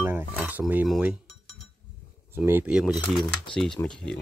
ហ្នឹងហើយអស់សមីមួយសមីផ្អៀងមួយចំហៀងស៊ីមួយចំហៀង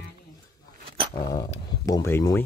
អឺបងប្រេងមួយ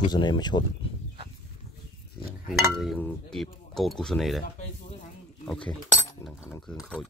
គូសនេមួយឈុតហ្នឹងហើយយើងគៀបកោតគូសនេដែរអូខេហ្នឹងហ្នឹងគ្រឿងខូច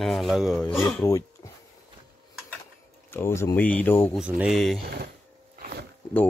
ណាឥឡូវរៀបរួចដូសមីដូគូសនេដូ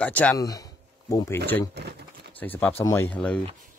កាចាន់បងប្រេងចេញស្អីសបាប់សម័យឥឡូវវា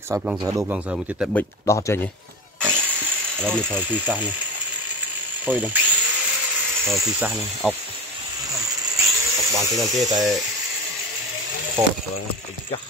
ខ្សោយប្លង់សើដូរប្លង់សើមួយទៀតតែបិចដោះចេញហ៎ឥឡូវវាប្រើទីសាសនេះហុយដល់ប្រើទីសាសនេះអុកអុកបានទៅទេតែខតទៅចាស់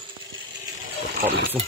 ខតទៅ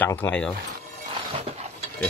ចាំងថ្ងៃដល់ទេ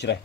ជ្រេះ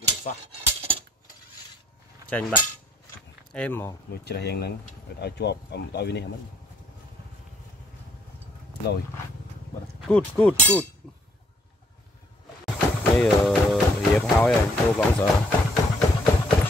វាសោះ ចាញ់បាត់អេមកមួយជ្រេះយ៉ាងហ្នឹងឲ្យជាប់ឲ្យវានេះហ្នឹងលយបាទគូតគូតគូតនេះរៀបហើយទូបងសើ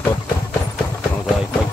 ឈុតបងសើឲ្យបិច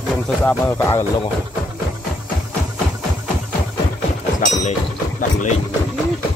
ខ្ញុំទៅស្អាតមកក៏ឲ្យកលងស្ដាប់លេងដាក់លេង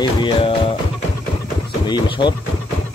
នេះវាសម្លីមួយឈុត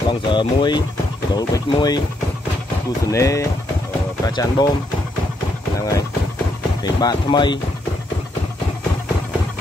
ឡងសើមួយដូលបិចមួយគូសនេកាចាន់បូមហ្នឹងហើយពេញបាតថ្មី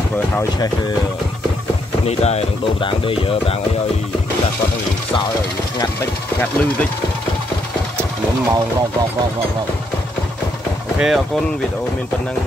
ធ្វើឲ្យឆេះនេះដែរនឹងដូរបដាងដេយើបដាងអីឲ្យតែគាត់នឹងសោយឲ្យស្ងាត់តិចស្ងាត់លឺតិចមុនម៉ោងរករករករករអូខេអរគុណវីដេអូមានប៉ុណ្ណឹង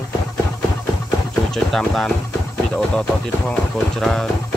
ជួយចុចតាមដានវីដេអូតទៅទៀតផងអរគុណច្រើនសទ្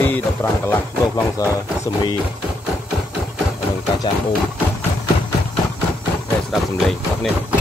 ធី15កន្លះដូរប្លង់សើសមីនិងកាចានបូមតែស្ដាប់សំឡេងរបស់នេះ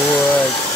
រួច